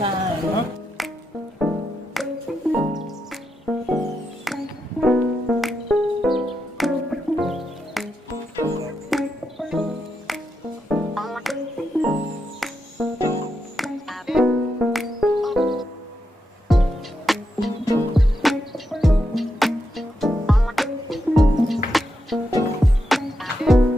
time.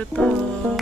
Huh? Look.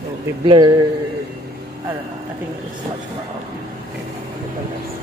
It'll be blurred. I don't know. I think it's much more obvious. Look at this.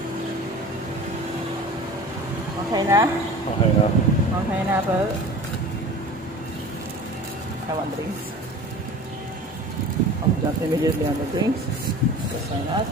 Okay na? Okay na. Okay na po. I want drinks. I'll jump immediately on the drinks. Because why not?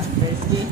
I'm thirsty.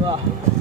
Wow.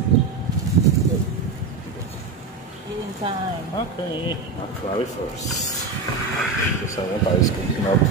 Time. Okay. I'll try it first. Because I want ice cream, not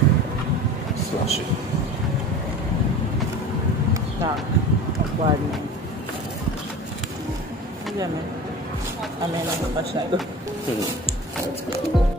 slushy. Tak. Dokładnie. Idziemy. A my na wypacznego. Let's go.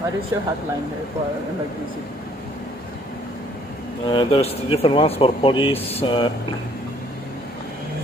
What is your hotline here for emergency? Uh, there's different ones for police, uh,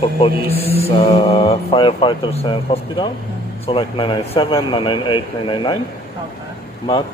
for police, uh, firefighters, and hospital. So like 997, 998, 999. Okay. But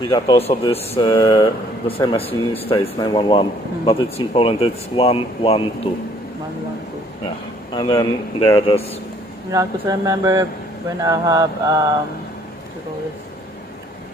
we got also this, uh, the same as in States, 911. But it's in Poland, it's 112. One, one, two. Yeah. And then just, Yeah, because I remember when I have um, what you call this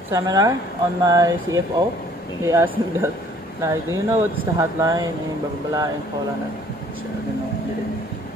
seminar on my CFO, he asked me that, like, do you know what's the hotline in blah blah blah in Poland? And sure, know.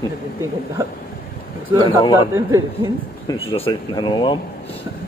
Didn't, didn't think of that. Because we don't have that in Philippines. you should just say 911.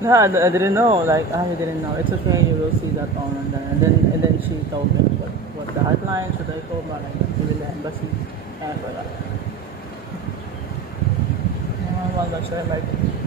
No, I, I didn't know. Like, I didn't know. It's okay. You will see that on and then and then and then she told me what what the hotline should I call my like to the embassy and wala. Oh my gosh, I'm like. Hey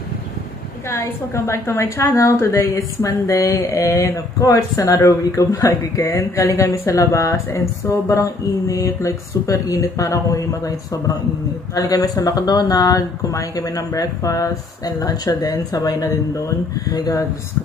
guys, welcome back to my channel. Today is Monday and of course, another week of vlog again. Galing kami sa labas and sobrang init, like super init para akong imatay sobrang init. Galing kami sa McDonald's, kumain kami ng breakfast and lunch na din, sabay na din doon. Oh my god, Diyos ko.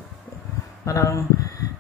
parang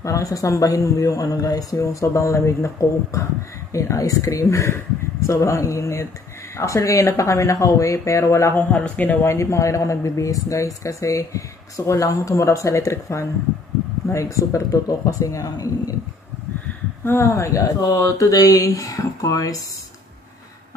parang sasambahin mo yung ano guys, yung sobrang lamig na coke and ice cream. sobrang init. Actually, kanina pa kami nakauwi, pero wala akong halos ginawa. Hindi pa nga rin ako nagbibihis, guys, kasi gusto ko lang tumurap sa electric fan. Like, super tutok kasi nga ang init. Oh my God. So, today, of course,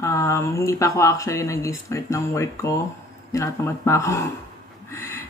um, hindi pa ako actually nag-start ng work ko. Tinatamad pa ako.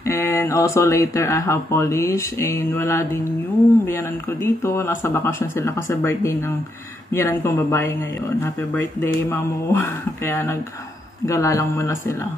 And also later, I have polish. And wala din yung biyanan ko dito. Nasa bakasyon sila kasi birthday ng biyanan kong babae ngayon. Happy birthday, mamo. Kaya naggala lang muna sila.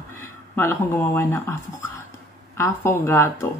Wala kong gumawa ng avocado. Affogato.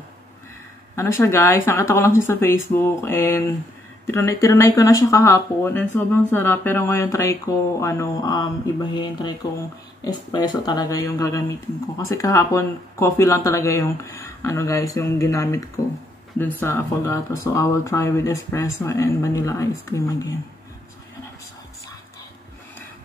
Ano siya guys, nakita ko lang siya sa Facebook and tiranay, tiranay ko na siya kahapon and sobrang sarap pero ngayon try ko ano um ibahin try kong espresso talaga yung gagamitin ko kasi kahapon coffee lang talaga yung ano guys yung ginamit ko dun sa affogato so I will try with espresso and vanilla ice cream again so I'm so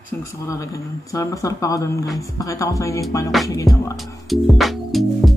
Kasi gusto ko talaga nun. Sarap na sarap ako dun guys. Pakita ko sa inyo paano ko siya ginawa. Hey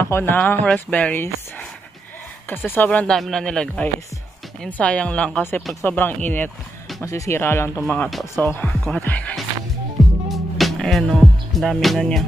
kuha ako ng raspberries. Kasi sobrang dami na nila guys. And sayang lang kasi pag sobrang init, masisira lang itong mga to. So, kuha tayo guys. Ayan o, dami na niya.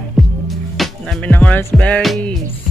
Dami ng raspberries.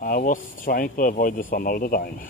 I was trying to avoid this one all the time.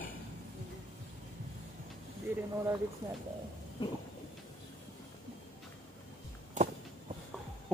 Didn't know that it's nettle.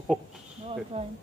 Oh, No, I'm trying.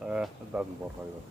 uh, it doesn't work like that.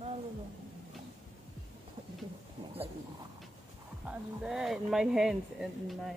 No, no, no. And then, in my hands and in my.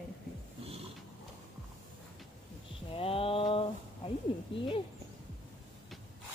Shell. Are you here?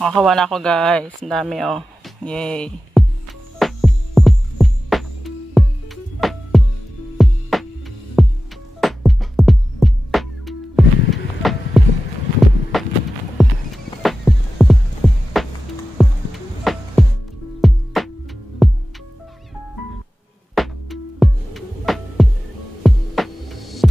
Nakakawa na ako guys. Ang dami oh. Yay.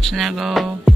much and I go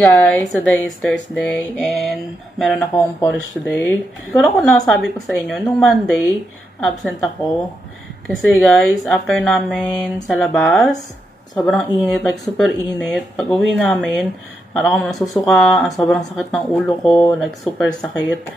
guys, today is Thursday and meron akong polish today. Siguro ko nasabi ko sa inyo, nung Monday, absent ako. Kasi guys, after namin sa labas, sobrang init, like super init. Pag uwi namin, parang ako nasusuka, ang sobrang sakit ng ulo ko, like super sakit.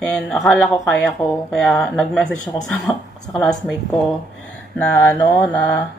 And akala ko kaya ko, kaya nag-message ako sa, sa classmate ko na ano, na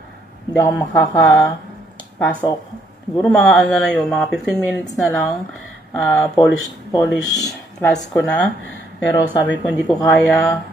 hindi ako makakapasok siguro mga ano na yun, mga 15 minutes na lang uh, polish, polish class ko na. Pero sabi ko, hindi ko kaya.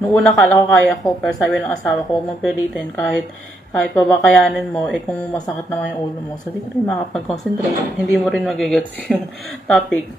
Noong una kala ko kaya ko, pero sabi ng asawa ko, huwag magpilitin kahit kahit pa mo, eh kung masakit naman yung ulo mo, so di ka rin makapag-concentrate. Hindi mo rin magigets yung topic.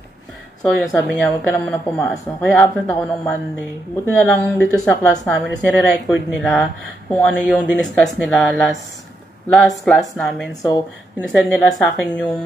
So, yun, sabi niya, wag ka naman na pumasok. Kaya absent ako nung Monday. Buti na lang dito sa class namin is nire-record nila kung ano yung diniscuss nila last last class namin. So, sinesend nila sa akin yung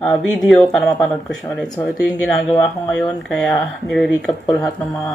uh, video para mapanood ko siya ulit. So, ito yung ginagawa ko ngayon. Kaya, nire-recap ko lahat ng mga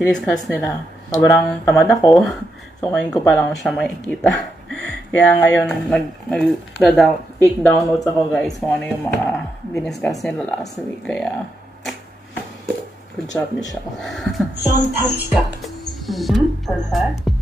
diniscuss nila. Sobrang tamad ako. So, ngayon ko pa lang siya makikita. Kaya ngayon, nag, nag down, take down notes ako guys kung ano yung mga diniscuss nila last week. Kaya, good job, Michelle. Fantastica. Mhm, perfect.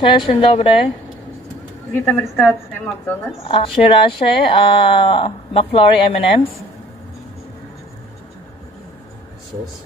Cześć, dzień dobry. Witam restaurację McDonald's. Uh, Shirashi, McFlurry M&M's, Sauce?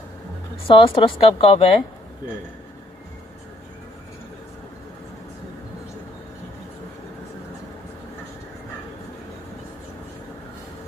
sos truskawkowy, Yeah.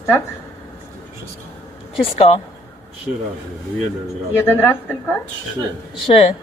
Tak? Wszystko. wszystko. Trzy razy, jeden raz. Jeden raz tylko? Trzy. Trzy.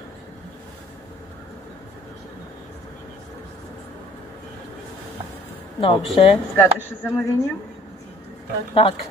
Dobrze, Zgadzasz się z zamówieniem? tak,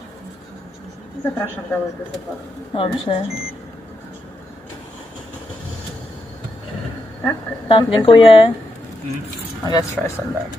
Zapraszam do do zawodu. dobrze. Tak? Tak, dziękuję. I guess try some there.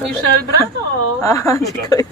Michelle, brawo! A, dziękuję.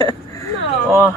No. O,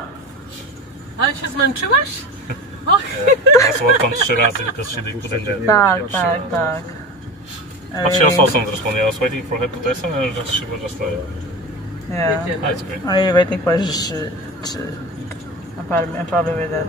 Ale się zmęczyłaś? That's welcome trzy razy because she did couldn't get tak, tak, tak. But she also wasn't responding. I was waiting for her to test and she was just like, Yeah. that's great. Are you waiting for Shi? Shi. I'm probably, I'm probably with it.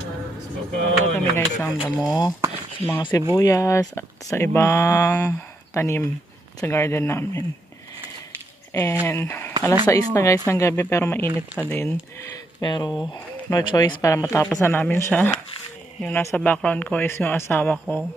Ito kami guys ang damo sa mga sibuyas at sa ibang tanim sa garden namin. And alas 6 na guys ng gabi pero mainit pa din. Pero no choice para matapos na namin siya. Yung nasa background ko is yung asawa ko.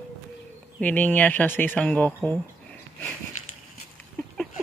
Willing niya siya sa isang Goku.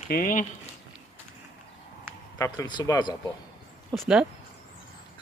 Hmm? Captain Tsubasa po. What's that?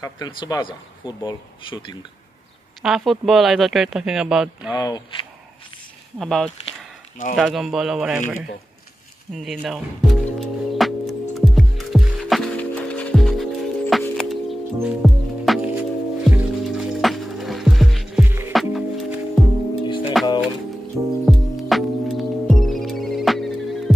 Captain Tsubasa. Football, shooting. Ah, football. I thought you were talking about No, about no. Dragon Ball or whatever. Hindi po. Hindi daw.